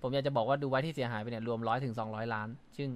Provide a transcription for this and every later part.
ผมอยากจะบอกว่าดูไว้ที่เสียหายไปเนี่ยรวมร้อยถึงสองร้อยล้าน ซึ่ง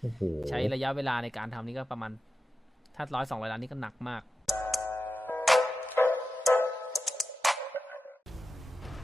โอ้โหใช้ระยะเวลาในการทำนี่ก็ประมาณ ถ้าร้อยสองร้อยล้านนี่ก็หนักมาก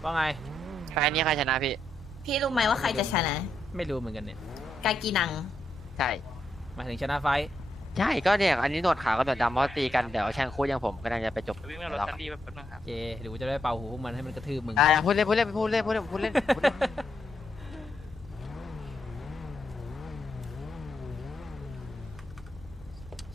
ว่าไงแพ้นี้ใครชนะพี่ พี่รู้ไหมว่าใครจะชนะ ไม่รู้เหมือนกันเนี่ย กากีนัง ใช่หมายถึงชนะไฟท์ใช่ก็เนี่ยอันนี้หนวดขาวกับหนวดดำเพราะตีกันเดี๋ยวแชงคูดอย่างผมกำลังจะไปจบวิ่งไปรถแล้วคันดีแบบแป๊บนึงครับโอเคเดี๋ยวกูจะได้เป่าหูพวกมันให้มันกระทืบมึงอ่าพูดเล่นพูดเล่นพูดเล่นพูดเล่นพูดเล่นพูดเล่น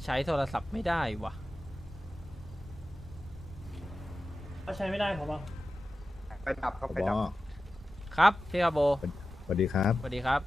ใช้โทรศัพท์ไม่ได้วะก็ใช้ไม่ได้ผมว่าไปดับครับผไปบดับครับพี่คาโบสวัสดีครับ สวัสดีครับ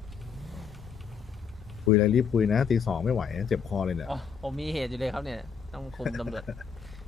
คุยอะไรรีบคุยนะตีสองไม่ไหวเจ็บคอเลยเนี่ยอ๋อผมมีเหตุอยู่เลยครับเนี่ย ต้องคุมตำรวจ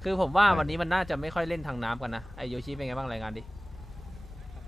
คือผมว่าวันนี้มันน่าจะไม่ค่อยเล่นทางน้ำกันนะไอโยชิเป็นไงบ้างรายงานดิ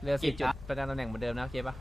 เรือสี่จุดประจำตำแหน่งเหมือนเดิมนะโอเคปะ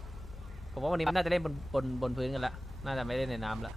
ผมว่าวันนี้มันน่าจะเล่นบนบนบนพื้นกันละน่าจะไม่เล่นในน้ำละ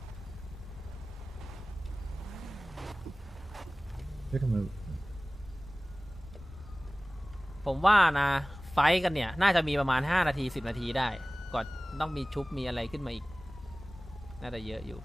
เฮ้ยทำไมผมว่านะ ไฟท์กันเนี่ย น่าจะมีประมาณห้านาทีสิบนาทีได้ ก่อนต้องมีชุบมีอะไรขึ้นมาอีก น่าจะเยอะอยู่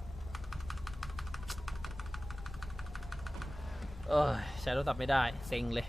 เออใช้โทรศัพท์ไม่ได้ เซ็งเลย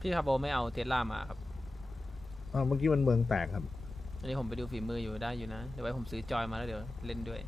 พี่คาโบไม่เอาเทสลามาครับ อ้าวเมื่อกี้มันเมืองแตกครับ อันนี้ผมไปดูฝีมืออยู่ได้อยู่นะ เดี๋ยวไว้ผมซื้อจอยมาแล้วเดี๋ยวเล่นด้วย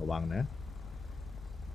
ระวังนะ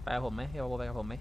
ไปกับผมไหมพี่คาโบไปกับผมไหม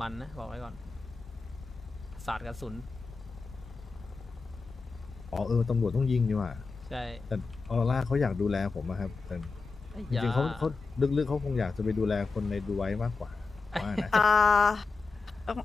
มันนะ บอกไว้ก่อน ศาสตร์กระสุน อ๋อเออตำรวจต้องยิงนี่หว่าใช่แต่ออร่าเขาอยากดูแลผมนะครับแต่ไอ้จริงๆเขายเขาลึกๆเขาคงอยากจะไปดูแลคนในดูไว้มากกว่าว่านะ อ่า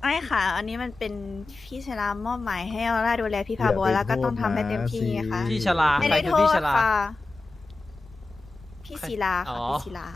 ไอ้ค่ะ อันนี้มันเป็นพี่ชรามมอบหมายให้ออร่าดูแลพี่พาโบอย่าไปแล้วก็ต้องทำให้โทษนะเต็มที่ค่ะสิพี่ชลาไม่ใครได้คือโทพี่ษชลา ค่ะ พี่ศิลาอ๋ค่ะอ พี่ศิลา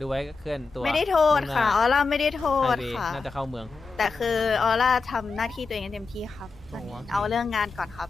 ดูไว้ก็เคลื่อนตัวไม่ได้โทษค่ะ ออร่าไม่ได้โทไฮษเวย์ค่ะ น่าจะเข้าเมือง แต่คือออร่าทำหน้าที่ตัวเองให้เต็มที่ครับตอนนี้เอาเรื่องงานก่อนครับ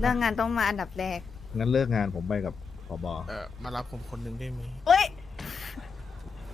เรื่องงานต้องมาอันดับแรกงั้นเลิกงานผมไปกับผบ เออมารับผมคนหนึ่งได้ไหมเอ้ย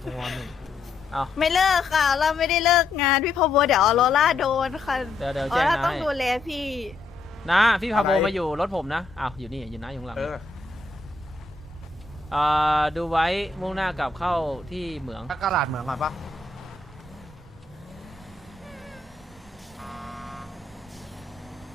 ตัวหนึ่ง ไม่เลิกค่ะ เราไม่ได้เลิกงานพี่พาโบเดี๋ยวออร่าโดนค่ะเดี๋ยวเดี๋ยวออแจ้งร่านะต้องให้ดูแลพี่ นะพี่พาโบอะไร มาอยู่รถผมนะอ้าวอยู่นี่อยู่นะอยู่ข้างหลังเออเอ่อดูไว้มุ่งหน้ากลับเข้าที่เหมือง ถ้ากระดาษเหมือนก่อนปะ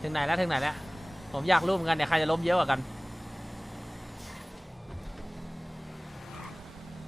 ถึงไหนแล้วถึงไหนแล้ว ผมอยากรู้เหมือนกันเนี่ยใครจะล้มเยอะกว่ากัน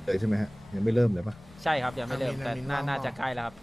เลยใช่ไหมฮะยังไม่เริ่มเลยปะ ใช่ครับยังไม่เริ่มแต่น่าน่าจะใกล้แล้วครับ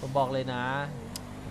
ผมบอกเลยนะ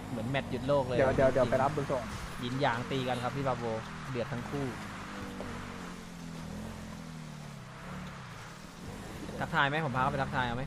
เหมือนแมตช์หยุดโลกเลยเดี๋ยวเดี๋ยวเดี๋ยวไปรับบุญส่งยินหยางตีกันครับพี่บาโบเดือดทั้งคู่ทักทายไหมผมพาเขาไปทักทายเอาไหม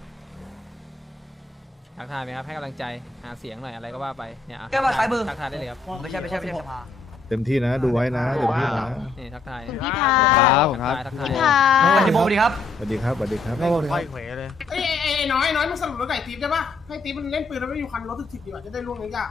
ทักทายไหมครับให้กำลังใจหาเสียงหน่อยอะไรก็ว่าไปเนี่ยอะแก้วมาซ้ายมือทักทายได้เลยครับไม่ใช่ไม่ใช่ไม่ใช่สภา เต็มที่นะ ดูไว้นะเต็มที่นะนี่ทักทายคุณพี่พาทักทายทักทายพี่พาพี่โบสวัสดีครับสวัสดีครับสวัสดีครับค่อยเขวเลยเอ้ยเอ้ยเอ้ยน้อยน้อยมึงสรุปแล้วไก่ติ๊บได้ปะให้ติ๊บมันเล่นปืนแล้วไม่อยู่คันรถถึกๆดีกว่าจะได้ล่วงยาก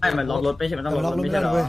ไม่มันล็อกรถไม่ใช่มันต้องล็อกรถไม่ใช่เหรอไม่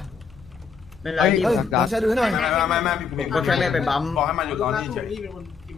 เป็นไรพี่เราใช้ดูให้หน่อยไม่ไม่ไม่ไม่ผมก็แค่ไม่ไปบัมป์บอกให้มันอยู่ตอนนี้เฉยเป็นคนกิน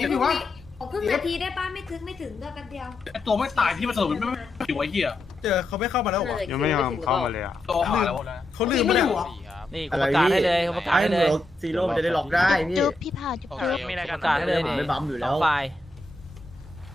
ติ๊บอยู่ว่า ขอครึ่งนาทีได้ป้าไม่ถึงไม่ถึงเดือนกันเดียวตัวไม่ตายที่มันสรุปมันไม่อยู่ไอ้เหี้ยเจอเขาไม่เข้ามาแล้วเหรอยังไม่ยอมเข้ามาเลยอะตัวหาแล้วเขาลืมไม่ได้เหรอนี่กูประกาศให้เลยกูประกาศให้เลยซีโร่มันจะได้ล็อกได้พี่จุ๊บพี่พาจุ๊บจุ๊บมีอะไรปกันระกาศให้เลยผมนี่ไม่บัมป์อยู่สแล้อวงฝ่าย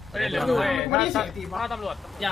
ไม่ได้ไม่ได้เสียติ๊บวะถ้าตำรวจย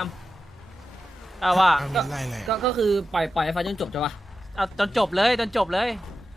ำเอาว่าเอาไล่เลยก็ก็คือปล่อยปล่อยให้ไฟจนจบใช่ปะเอาจนจบเลยจนจบเลย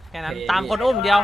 แค่นั้นตามคนอุ้มอย่างเดียว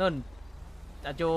นุ่น อาจู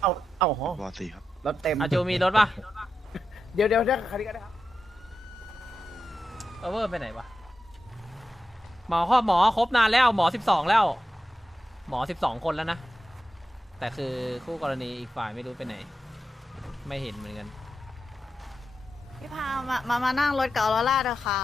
เอาเอาหอวอสี่ครับ รถเต็มอาจูมีรถปะเดี๋ยวเดี๋ยวเดี๋ยวคันนี้ก็ได้ครับเอเวอร์ไปไหนวะหมอครอบหมอครบนานแล้วหมอสิบสองแล้ว หมอสิบสองคนแล้วนะ แต่คือคู่กรณีอีกฝ่ายไม่รู้ไปไหน ไม่เห็นเหมือนกัน พี่พามามามานั่งรถกับออร่าเถอะค่ะ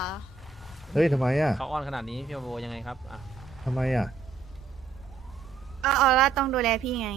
เฮ้ยทำไมอะเขาอ้อนขนาดนี้พี่โบยังไงครับอะทำไมอะ ก็ออร่าต้องดูแลพี่ไง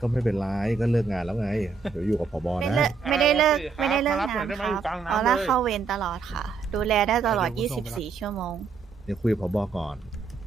ก็ไม่เป็นไรก็เลิกงานแล้วไง เดี๋ยวอยู่กับผบไม่นะเลิกไม่ได้เลิกครับไม่ได้เลิกมารับงานหน่อยได้ไหมครับกลางน้ำออร่าเลย เข้าเวรตลอดค่ะ ดูแลได้ตลอดเดี๋ยวผมส่งไปละ24 ชั่วโมง เดี๋ยวคุยกับผบก่อน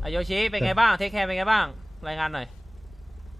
อาโยชิเป็นไงบ้างเทคแคร์เป็นไงบ้าง รายงานหน่อย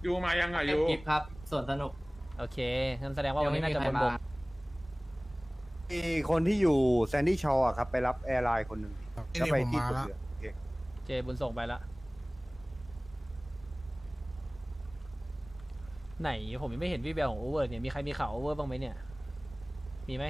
ยูมายังอะยูกิฟครับ ส่วนสนุกโอเคงั้นแสดงว่าวันนี้น่าจะบนบกมีคนที่อยู่แซนดี้ชอว์ครับ ไปรับแอร์ไลน์คนหนึ่งนี่แล้วไปผมที่มาตัวละเรือโอเคเจบุญส่งไปละ ไหนผมยังไม่เห็นวิแววของโอเวอร์เนี่ยมีใครมีข่าวโอเวอร์บ้างไหมเนี่ย มีไหม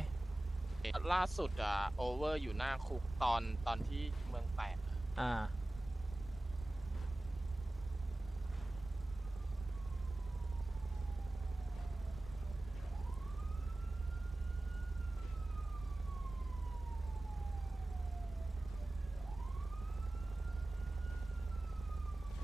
ล่าสุดอะโอเวอร์อยู่หน้าคุกตอนตอนที่เมืองแตกอ่า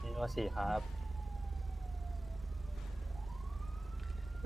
นิโนสี่ครับ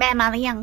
แบนมาหรือยัง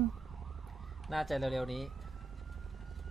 น่าจะเร็วๆนี้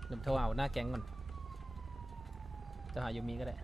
หนุ่มโทรเอาหน้าแก๊งก่อนจะหายูมิก็ได้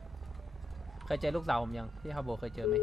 เคยเจอลูกสาวผมยัง พี่ฮาโบเคยเจอไหม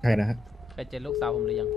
ใครนะฮะเคยเจอลูกสาวผมหรือยัง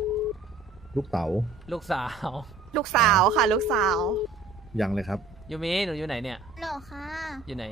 ลูกเต๋าลูกสาว ลูกสาวค่ะ ลูกสาว ยังเลยครับ ยูมิหนูอยู่ไหนเนี่ย หรอค่ะ อยู่ไหน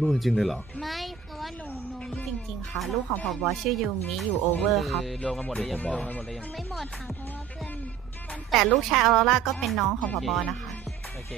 ลูกจริงๆเลยเหรอ ไม่เพราะว่าหนูหนูอยู่จริง ๆ ค่ะ ลูกของผบชื่อยูมิอยู่โอเวอร์ครับคือรวมกันหมดเลยยังผมบอกรวมกันหมดเลยยังยังไม่หมดค่ะเพราะว่าเพื่อนเพื่อนแต่ลูกชายออร่าก็เป็นน้องของผบนะคะ โอเค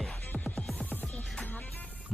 โอเคครับ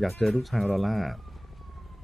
อยากเจอลูกชายออโรล่า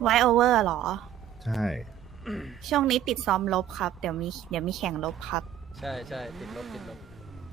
ไว้โอเวอร์เหรอ ใช่ ช่วงนี้ติดซ้อมลบครับ เดี๋ยวมีเดี๋ยวมีแข่งลบครับ ใช่ใช่ติดลบติดลบ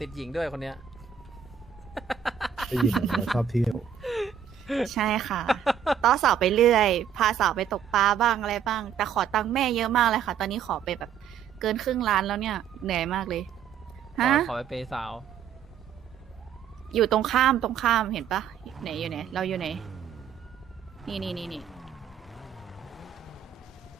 ติดหญิงด้วยคนเนี้ย ได้ยินว่าชอบเที่ยว ใช่ค่ะต้อสาวไปเรื่อย พาสาวไปตกปลาบ้างอะไรบ้าง แต่ขอตังค์แม่เยอะมากเลยค่ะ ตอนนี้ขอไปแบบเกินครึ่งล้านแล้วเนี่ยเหนื่อยมากเลยขอฮะขอไปเปย์สาว อยู่ตรงข้ามตรงข้ามเห็นปะไหนอยู่ไหน เราอยู่ไหน นี่นี่นี่นี่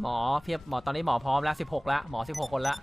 หมอเพียบหมอตอนนี้หมอพร้อมแล้วสิบหกแล้วหมอสิบหกคนละ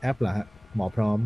แอปเหรอฮะหมอพร้อม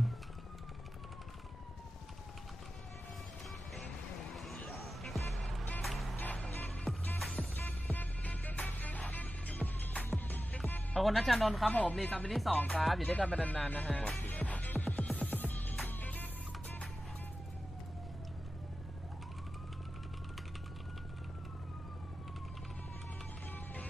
อบคุณนัชชานนท์ครับผมรีซัมเป็นที่สองครับอยู่ด้วยกันเป็นนานๆนะฮะ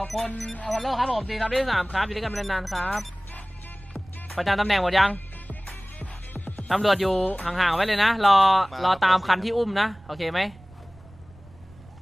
ขอบคุณอวันโลครับผมตีซัมที่สามครับอยู่ด้วยกันเป็นนานๆครับ ประจำตำแหน่งหมดยังตำรวจอยู่ห่างๆไว้เลยนะ รอรอตามคันที่อุ้มนะ โอเคไหม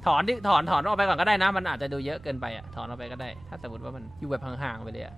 ถอนดิถอนถอนออกไปก่อนก็ได้นะ มันอาจจะดูเยอะเกินไปอะถอนออกไปก็ได้ ถ้าสมมติว่ามันอยู่แบบห่างๆไปเลยอะ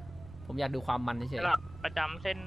ผมอยากดูความมันเฉยประจำเส้น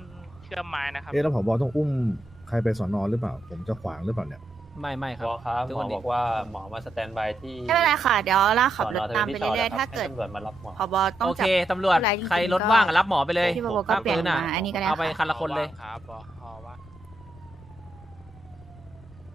เชื่อมไม้นะครับเอ๊ะแล้วผบต้องอุ้มใครไปสอนอหรือเปล่า ผมจะขวางหรือเปล่าเนี่ยๆไม่ไม่ครับครับทุกหมคอนนี้ บอกว่าหมอมาสแตนบายที่ไม่เป็นไรค่ะ เดี๋ยวล่าขับรถสนตามไปเรื่อยๆ ถ้าเกิดให้ตำรวจมารับหมอ พบต้อโองเคจับตำรวจผู้ร้ายจริงๆใครรถก็ว่างอะรับหมอไปเลยที่บอกก็เปลี่ยนปืะมาอันนี้ก็ได้เอาไปค่ะ คันละคนเลย ครับพอพอว่า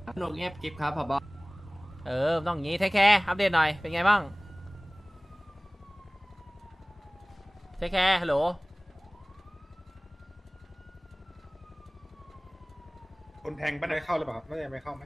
สนุกเงียบกิฟครับผบ เออต้องอย่างงี้เทคแคร์อัปเดตหน่อย เป็นไงบ้างเทคแคร์ฮัลโหลคนแทงไม่ได้เข้าหรือเปล่าไม่ได้ไม่เข้าไหม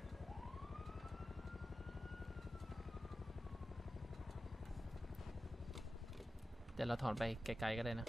เดี๋ยวเราถอนไปไกลๆก็ได้นะ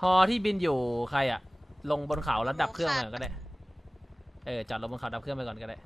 ฮอที่บินอยู่ใครอะลงบนเขาแล้วดับเครื่องไปก่อนก็ได้ เออจอดลงบนเขาดับเครื่องไปก่อนก็ได้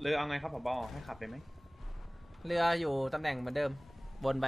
เรือเอาไงครับผบให้ขับเลยไหมเรืออยู่ตำแหน่งเหมือนเดิมวนไป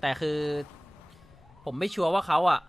แต่คือ ผมไม่ชัวร์ว่าเขาอะ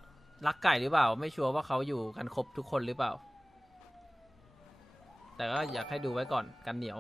รักไก่หรือเปล่า ไม่ชัวร์ว่าเขาอยู่กันครบทุกคนหรือเปล่า แต่ก็อยากให้ดูไว้ก่อนกันเหนียว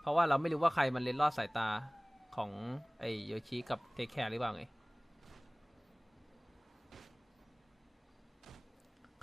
เพราะว่าเราไม่รู้ว่าใครมันเล็ดลอดสายตาของไอโยชิกับเทคแคร์หรือเปล่าไง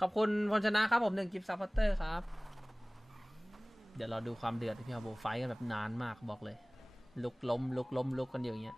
ขอบคุณพลชนะครับผมหนึ่งกิฟต์ซัพพอร์เตอร์ครับ เดี๋ยวเราดูความเดือดที่พี่อาโบไฟท์กันแบบนานมากบอกเลย ลุกล้ม ลุกล้มลุกกันอยู่อย่างเงี้ย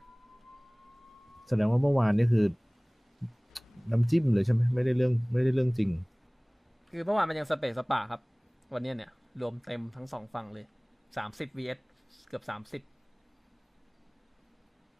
แสดงว่าเมื่อวานนี่คือ น้ำจิ้มเลยใช่ไหมไม่ได้เรื่องไม่ได้เรื่องจริง คือเมื่อวานมันยังสเปซสปะครับ วันเนี้ยเนี่ย รวมเต็มทั้งสองฝั่งเลยสามสิบ vs เกือบสามสิบ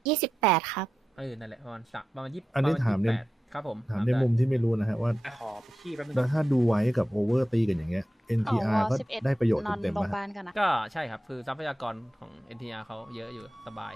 ยี่สิบแปดครับ เออนั่นแหละประมาณสักประมาณยี่อันนี้ประณถามเนี่ย28 ครับผมถามในได้มุมที่ไม่รู้นะฮะว่าขอไปขี้แป๊บนึงแล้วถ้าดูไว้กับโอเวอร์ตีกันอย่างเงี้ย NTR ก็ได้ประโยชน์เต็มๆนะฮะก็ใช่ครับคือทรัพยากรของ NTR เขาเยอะอยู่สบาย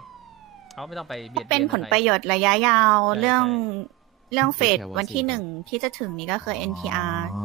เขาไม่ต้องไปเบียดเป็นบียผลใคประโยชน์ระยะยาวใช่เรื่องใช่เรื่องเฟสแค่ว่าวันที่สี่หนึ่งที่จะถึงนี้ก็คือ NTR อ๋อ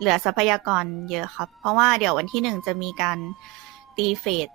เหลือทรัพยากรเยอะครับ เพราะว่าเดี๋ยววันที่หนึ่งจะมีการตีเฟส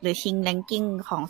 หรือชิงแรงกิ้งของ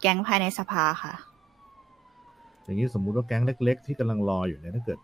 แก๊งภายในสภาค่ะ อย่างนี้สมมุติว่าแก๊งเล็ก ๆ ที่กำลังรออยู่เนี่ยถ้าเกิด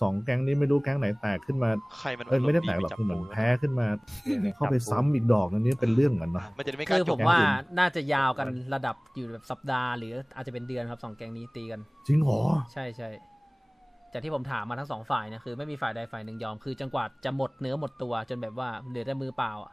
สองแก๊งนี้ไม่รู้แก๊งไหนแตกขึ้นมาใครมันเอ้ยไม่ได้แตกหรอกคือเหมือนแพ้ขึ้นมา เข้าไปซ้ำอีกดอกนึงนี่เป็นเรื่องเหมือนกันเนาะมันจะได้ไม่กคืล้าอจผบมว่าน่าจะยาวกันระดับอยู่แบบสัปดาห์หรืออาจจะเป็นเดือนครับสองแก๊งนี้ตีกัน จริงเหรอ ใช่ใช่จากที่ผมถามมาทั้งสองฝ่ายนะคือไม่มีฝ่ายใดฝ่ายหนึ่งยอมคือจนกว่าจะหมดเนื้อหมดตัว จนแบบว่าเหลือแต่มือเปล่าอะ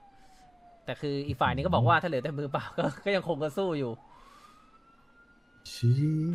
แต่คืออีกฝ่ายนี้ก็บอกว่าถ้าเหลือแต่มือเปล่าก็ก็ยังคงจะสู้อยู่เชี่ย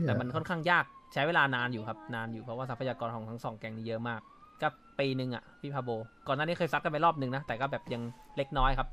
แต่มันค่อนข้างยากใช้เวลานานอยู่ครับ นานอยู่เพราะว่าทรัพยากรของทั้งสองแก๊งนี้เยอะมาก ก็ปีหนึ่งอะพี่พาโบ ก่อนหน้านี้เคยซัดกันไปรอบหนึ่งนะ แต่ก็แบบยังเล็กน้อยครับ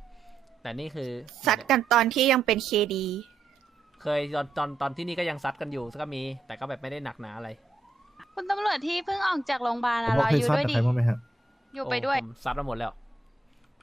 แต่นี่คือซัดกันตอนที่ยังเป็นเคดีเคยตอนตอนตอนที่นี่ก็ยังซัดกันอยู่ก็มี แต่ก็แบบไม่ได้หนักหนาอะไรคุณตำรวจที่เพิ่งออกจากโรงพยาบาลผมอะบอกรอเคอยยู่ซัดด้วยกับดิใครบ้างไหมฮะอยู่ไปด้วยโผมซัดมาหมดแล้ว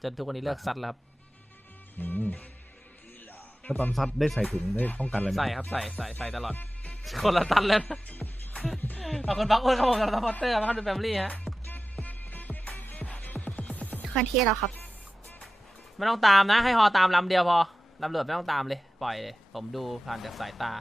จนทุกวันนี้เลิกซัดแล้วครับ อืมแล้วตอนซัดได้ใส่ถุงได้ป้องกันอะไรไหมใส่ครับใส่ใส่ใส่ตลอด คนละตันแล้วนะขอบคุณบักโอ้ยครับผมกับซัพพอร์เตอร์ครับดูแฟมิลี่ฮะเคลื่อนที่แล้วครับ ไม่ต้องตามนะ ให้ฮอตามลำเดียวพอตำรวจไม่ต้องตามเลยปล่อยเลย ผมดูผ่านจากสายตา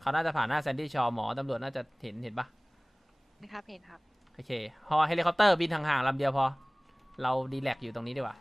เขาน่าจะผ่านหน้าแซนดี้ชอว์หมอตำรวจน่าจะเห็นเห็นปะนะครับเห็นครับ โอเคฮอเฮลิคอปเตอร์บินห่างๆลำเดียวพอ เราดีแลกอยู่ตรงนี้ดีกว่า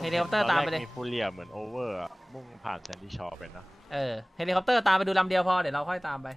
เฮลิคอปเตอร์ตามไปเลย มีฟูเรียเหมือนโอเวอร์มุ่งผ่านแซนดี้ชอเป็นนะเออ เฮลิคอปเตอร์ตามไปดูลำเดียวพอ เดี๋ยวเราค่อยตามไป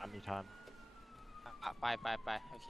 อันนี้ทันอะไปไปไปโอเค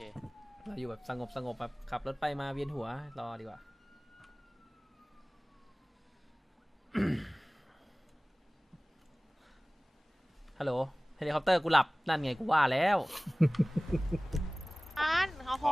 เราอยู่แบบสงบสงบแบบขับรถไปมาเวียนหัว รอดีกว่า ฮัลโหล เฮลิคอปเตอร์กูหลับ นั่นไงกูว่าแล้วอ่านเขาพอ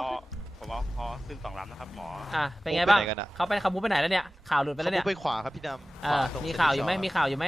ผมเอาพอขึ้นสองลำนะครับหมออะเป็นไงบ้างไปไหนกันอะเขาไปขมุดไปไหนแล้วเนี่ยข่าวหลุดไปแล้วเนี่ยไปขวาครับพี่ดำเอขวอตรงมีข่าวอยู่ไหม Sandy Shore มีข่าวอยู่ไหม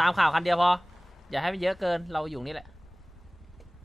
ตามข่าวคันเดียวพออย่าให้มันเยอะเกินเราอยู่นี่แหละ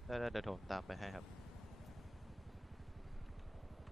ได้ได้เดี๋ยวผมตามไปให้ครับ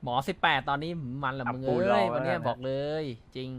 หมอสิบแปดตอนนี้มันละมึงอะปูรเอ้อยไว้วันเนี้ยแล้วนะบอกเลย จริง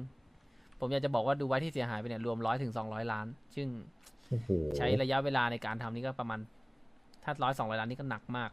ผมอยากจะบอกว่าดูไว้ที่เสียหายไปเนี่ยรวมร้อยถึงสองร้อยล้าน ซึ่งโอ้โหใช้ระยะเวลาในการทำนี่ก็ประมาณ ถ้าร้อยสองร้อยล้านนี่ก็หนักมาก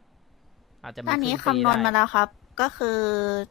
อาจจะมีตอนนี้รึ่งปีคำนวณได้มาแล้วครับ ก็คือ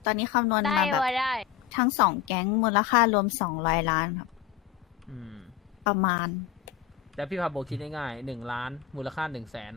ตอนนี้คำนวณได้มาแบบ ว่าได้ ทั้งสองแก๊งมูลค่ารวมสองร้อยล้านครับ อืม ประมาณ แต่พี่พาโบคิดง่ายๆหนึ่งล้าน มูลค่าหนึ่งแสน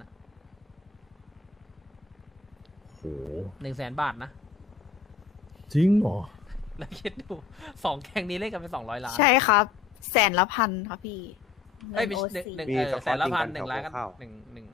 โอ้โหหนึ่งแสนบาทนะ จริงเหรอ แล้วคิดดู สองแข่งนี้เล่นกันไปสองร้อยล้านใช่ครับ แสนละพันครับพี่เอ้ยเงิไม่นใช่หนึ่งหนึ่ง OC มีเออสกอร์แสนละพันจริงกันหนึ่งล้านก็คร่าวๆหนึ่งหนึ่ง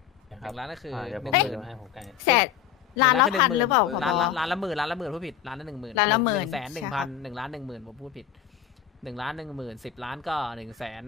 หนึ่งล้านก็คือหเดี๋ยวนึ่ผมงหดูมื่นให้ผมใกล้แสน ล้านละพันหรือเปล่าพล้านบล้านล้านละหมื่นล้านละหมื่นผู้ผิดล้านละหนึ่งหมื่นล้านละหมื่นนึ่งแสนหนึ่งใช่พัครันบหนึ่งล้านหนึ่งหมื่นผมพูดผิดหนึ่งล้านหนึ่งหมื่นสิบล้านก็หนึ่งแสน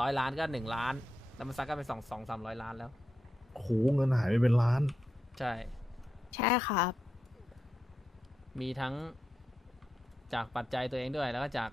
ร้อยล้านก็หนึ่งล้าน แล้วมันซักก็เป็นสองสองสามร้อยล้านแล้ว โอ้โหเงินหายไปเป็นล้าน ใช่ ใช่ครับ มีทั้งจากปัจจัยตัวเองด้วยแล้วก็จาก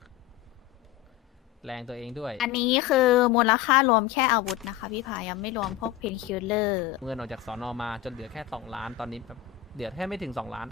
แรงตัวเองด้วยอันนี้คือมูลค่ารวมแค่อาวุธนะคะ พี่พายังไม่รวมพวกเพนคิลเลอร์เงินออกจากสอนอมาจนเหลือแค่สองล้านตอนนี้แบบเหลือแค่ไม่ถึงสองล้าน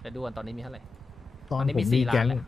แต่ดูกันตอนนี้มีเท่าไหร่ ตอนตอนนี้ผมีมสี่มีแก๊งล้านแล้ว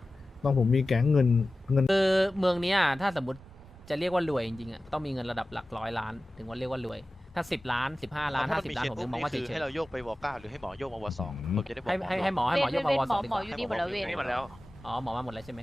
ตอนผมมีแก๊งเงินเงินคือเมืองเนี้ยถ้าสมมติจะเรียกว่ารวยจริงๆอะต้องมีเงินระดับหลักร้อยล้าน ถึงว่าเรียกว่ารวย ถ้าสิบล้านสิบห้าล้านถ้าห้ามันสิบมีล้านเขียนผมยังมองว่าปุ๊เฉบนี่คือยให้เราโยกไปวอก้าหรือให้หมอโยกมาวอสองผมจะได้บอกให้ให้ให้หมอให้หมอยกมาวอสองดีกว่าหมออยู่ดีหมดแล้วเวรนี่หมดแล้วอ๋อหมอมาหมดแล้วใช่ไหม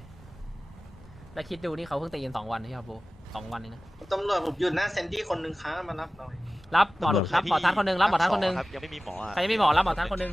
แล้วคิดดูนี่เขาเพิ่งตีกันสองวันที่ครับโบสองวันเองนะตำรวจผมหยุดหน้าเซนดี้คนหนึ่งค้ามารับหน่อยรับหมอรับหมอทันคนหนึงรับหมอทันคนหนึงครับยังไม่มีหมออะใครยังไม่หมอรับหมอทันคนหนึง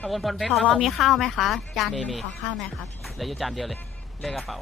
ขอบคุณพลเพชรพคอรับว่าผมมีข้าวไหมคะ จานหมีนึ่งมีขอข้าวหน่อยครับเหลืออยู่จานเดียวเลย เลขกระเป๋า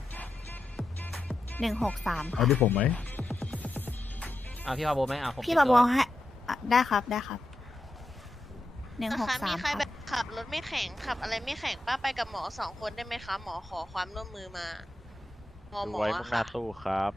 หนึ่งหกสามเอาที่ผมไหมเอาพี่พาโบไหมเอาผมพี่ติดบาตับัววให้อะได้ครับได้ครับหนึ่งหกนะคะสามีมใครคแบรับบขับรถไม่แข็งขับอะไรไม่แข็งป้าไปกับหมอสองคนได้ไหมคะ หมอขอความร่วมมือมา หมอหดูมอไว้อะมุ่งหน้าค่ะตู้ครับ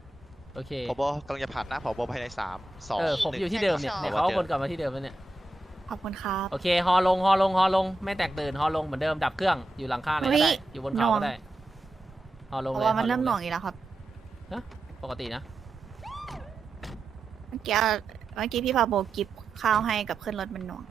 โอเคผบกำลังจะผ่านหน้าผบภายในสามสองเออผมหนึ่งอยู่ที่เดิมเนี่ยสองเนี่ยเขาวนกลับมาที่เดิมแล้วเนี่ยขอบคุณครับโอเคฮอลงฮอลงฮอลง ไม่แตกตื่นฮอลงเหมือนเดิมดับเครื่องอยู่หลังคาเลยก็เฮ้ได้ยอยู่บนเขาหน่วก็งได้ฮอลงเพเลยราะว่ามันฮอลเริ่มหน่วงลยอีกแล้วครับปกตินะเมื่อกี้เมื่อกี้พี่พาโบกิบข้าวให้กับขึ้นรถมันหน่วง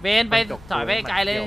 เบนไปถอยไปไกลเลย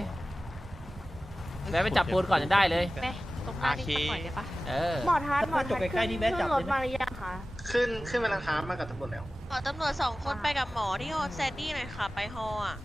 แวะไปจับปูนก่อนจะได้เลยไปตรงหน้านี่ก่อนได้ปะเออ หมอทัศหมอทัศขึ้นขึ้นรถมาหรือยังคะขึ้นขึ้นมาแล้วครับมากับตำรวจแล้วขอตำรวจสองคนไปกับหมอที่ฮอแซนดี้หน่อยค่ะ ไปฮออะ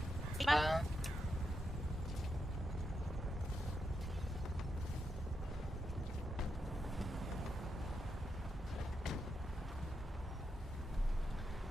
ปะ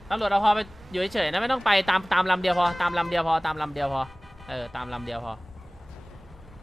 ตำรวจเอาพอไปอยู่เฉยๆนะไม่ต้องไปตามตามลำเดียวพอตามลำเดียวพอตามลำเดียวพอเออตามลำเดียวพอ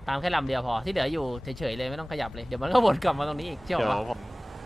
ตามแค่ลำเดียวพอที่เหลืออยู่เฉยๆเลยไม่ต้องขยับเลยเดี๋ยวมันก็วนกลับมาตรงนี้อีกเชื่อเดี๋ยวปะผม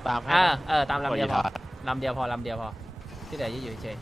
ตามให้อ่านะเออตามลำเดียวพอขออนุญาตลำเดียวพอลำเดียวพอที่เหลืออยู่เฉย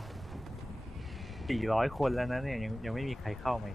สี่ร้อยคนแล้วนะเนี่ยยังยังไม่มีใครเข้ามา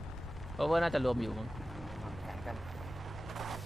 ๆโอเวอร์น่าจะรวมอยู่มั้ง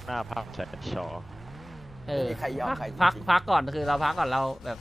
หน้าภาพแสนชอเออไม่มีใครยอมพักใครจริงๆ พักพักก่อนคือเราพักก่อนเราแบบ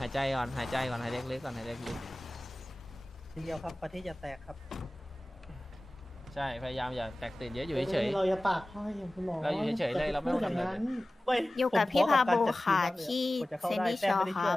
หายใจก่อนหายใจก่อนหายใจลึกๆก่อนหายใจลึก ทีเดียวครับ ประเทศจะแตกครับๆ ใช่พยายามอย่าแตกตื่นเยอะอยู่เฉย เราอย่าปากพ่ออย่างคุณหมอเราอยู่เฉยๆเลยเราไม่ต้องทำอะไรเลยอยู่กับพี่พาโบค่ะที่เซนดี้ชอครับ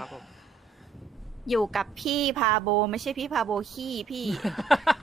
ครับผมอยู่กับพี่พาโบไม่ใช่พี่พาโบขี้พี่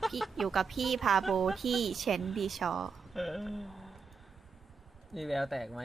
พี่อยู่กับพี่พาโบที่เชนดีชอๆนี่แววแตกไหม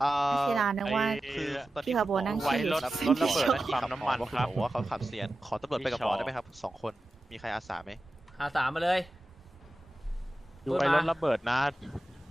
เอ่อที่ร้านนึกว่า คือตอนนี้พี่พาโบนั่งไว้ขี่รถอยู่รถระเบิดที่และปั๊มน้ำมันครับ ว่าเขาขับเสียน ขอตำรวจไปกับหมอได้ไหมครับสองคน มีใครอาสาไหม อาสามมาเลย ดูไว้รถระเบิดนะ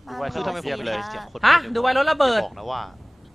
มาดูไว้คือทำไมผมสี่ได้ยินห้าเสียงคนฮะพูอยู่ดูไว้รถระเบิดอย่าบอกนะว่า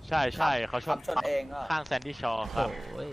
ใช่ใช่เขาชนชนเองก็ ข้างแซนดี้ชอครับ โอ้ย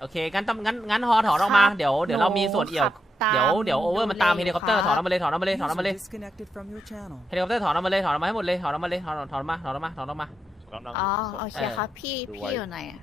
โอเค งั้นต้องงั้นงั้นฮอถอนออกมา เดี๋ยวเดี๋ยวเรามีส่วนเอี่ยวขับ ตามเดี๋ยวเดี๋ยวโอเวอร์มันตามเฮลิคอปเตอร์ถอนออกมาเลยถอนออกมาเลยถอนออกมาเลย disconnected from your channel. เฮลิคอปเตอร์ถอนออกมาเลยถอนออกมาให้หมดเลยถอนออกมาเลยถอนถอนออกมาถอนออกมาถอนออกมากำลังอ๋อโอเคเออครับพี่ดูพี่ไว้อยู่ไหนอะ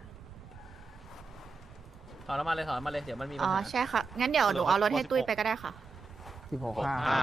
ถอนออกมาเลยถอนออกมาเลยเดี๋ยวมันมีปัอ๋ญอหาใช่ค่ะงั้นเดี๋ยวหนูเอารถให้ตุ้ยไปก็ได้ค่ะ สิบหกห้าห้า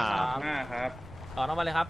ห้าครับถอนออกมาเลยครับ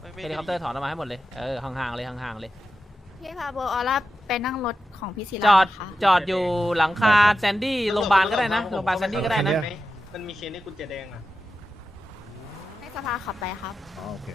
ไม่ไม่เฮลิคอปเตอร์ถอนออกมาให้หมดเลยเออห่างๆเลยห่างๆเลย พี่พาโบออร่าไปนั่งรถของพี่ศิลาจอด นะคะ จอดอยู่หลังคาแซนดี้โรงพยาบาลก็ได้นะโรงพยาบาลแซนดี้ก็ได้นะ มันมีเคสที่กุญแจแดงอะ ให้สภาขับไปครับอ๋อโอเค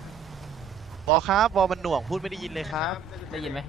บอครับบอมันหน่วงพูดไม่ได้ยินเลยครับได้ยินไหม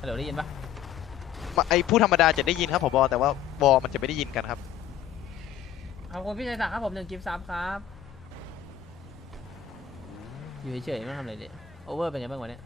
ฮัลโหลได้ยินปะมาไอผู้ธรรมดาจะได้ยินครับผบแต่ว่าบอมันจะไม่ได้ยินกันครับ ขอบคุณพี่ชัยศักดิ์ครับผมหนึ่งกิฟต์ซับครับ อยู่เฉยๆไม่ทำอะไรเลยโอเวอร์เป็นไงบ้างวันนี้